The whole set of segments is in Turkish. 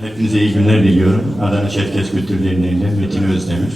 Hepinize iyi günler diliyorum. Adana Çerkez Kültür Derneği'nden Metin Özdemir.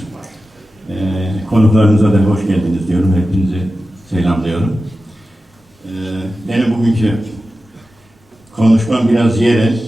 Ee, konuklarınıza da hoş geldiniz diyorum. Hepinizi selamlıyorum. Ee, benim bugünkü konuşmam biraz yerel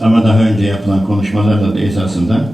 ama daha önce yapılan konuşmalarla da esasında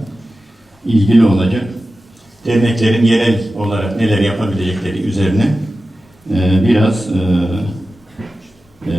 ilgili olacak. Derneklerin yerel olarak neler yapabilecekleri üzerine e, biraz e, e,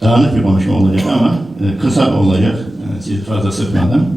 dağınık bir konuşma olacak ama e, kısa olacak. E, sizi fazla sıkmadan.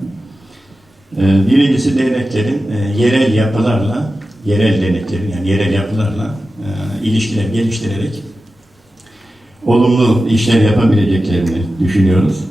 E, birincisi derneklerin e, yerel yapılarla, yerel derneklerin yani yerel yapılarla ilişkiler geliştirerek olumlu işler yapabileceklerini düşünüyoruz.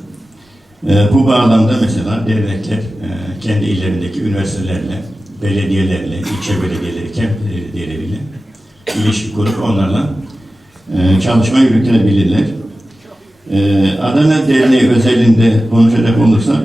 Bu bağlamda mesela dernekler e, kendi illerindeki üniversitelerle, belediyelerle, ilçe belediyeleri, kent belediyeleriyle ilişki kurup onlarla çalışma yürütebilirler. Ee, Adana Derneği özelinde konuşacak olursak,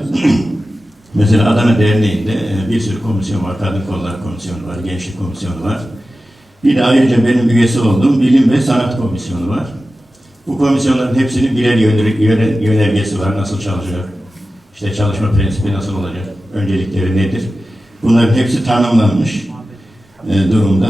mesela Adana Derneği'nde e, bir sürü komisyon var, kadın kolları komisyonu var, gençlik komisyonu var. Bir de ayrıca benim üyesi olduğum bilim ve sanat komisyonu var. Bu komisyonların hepsinin birer yöner- yöner- yönergesi var, nasıl çalışacak, işte çalışma prensibi nasıl olacak, öncelikleri nedir? Bunların hepsi tanımlanmış e, durumda.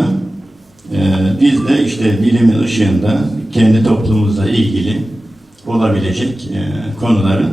E, biz de işte bilimin ışığında kendi toplumumuzla ilgili olabilecek e, konuları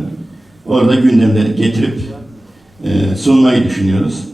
orada gündemde getirip e, sunmayı düşünüyoruz.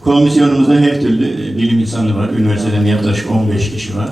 Komisyonumuzda her türlü e, bilim insanı var. Üniversiteden yaklaşık 15 kişi var.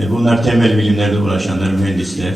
E, bunlar temel bilimlerde uğraşanlar, mühendisler,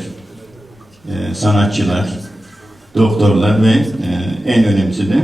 e, sanatçılar, doktorlar ve e, en önemlisi de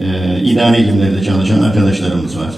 e, idari ilimlerde çalışan arkadaşlarımız var.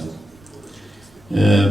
E,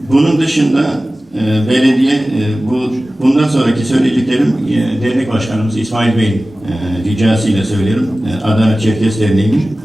bunun dışında e, belediye e, bu bundan sonraki söyleyeceklerim e, dernek başkanımız İsmail Bey'in e, ricasıyla söylüyorum. E, Adana Çerkez Derneği'nin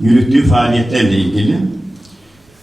yürüttüğü faaliyetlerle ilgili.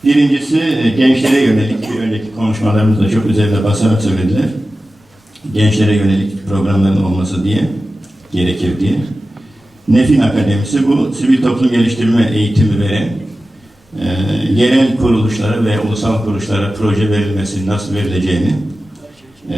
Birincisi gençlere yönelik bir önceki konuşmalarımızda çok üzerine basarak söylediler. Gençlere yönelik programların olması diye gerekir diye. Nefin Akademisi bu sivil toplum geliştirme eğitimi veren e, yerel kuruluşlara ve ulusal kuruluşlara proje verilmesi nasıl verileceğini e,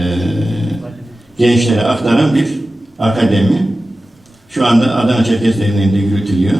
gençlere aktaran bir akademi. Şu anda Adana Çerkez Derneği'nde yürütülüyor.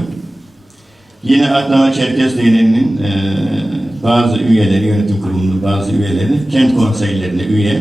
Yine Adana Çerkez Derneği'nin e, bazı üyeleri, yönetim kurulunun bazı üyeleri kent konseylerine üye,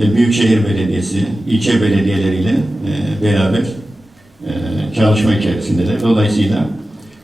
e, Büyükşehir Belediyesi, ilçe belediyeleriyle e, beraber e, çalışma içerisindeler. Dolayısıyla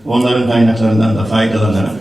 onların kaynaklarından da faydalanarak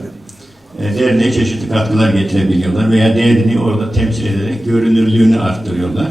e, derneğe çeşitli katkılar getirebiliyorlar veya değerini orada temsil ederek görünürlüğünü arttırıyorlar.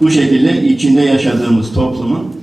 Bu şekilde içinde yaşadığımız toplumun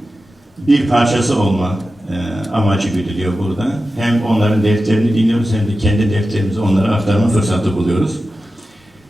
bir parçası olma e, amacı güdülüyor burada. Hem onların defterini dinliyoruz hem de kendi defterimizi onlara aktarma fırsatı buluyoruz.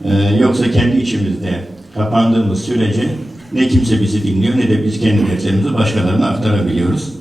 E, yoksa kendi içimizde kapandığımız sürece ne kimse bizi dinliyor ne de biz kendi defterimizi başkalarına aktarabiliyoruz.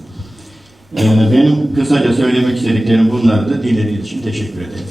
E, benim kısaca söylemek istediklerim bunlardı. Dinlediğiniz için teşekkür ederim.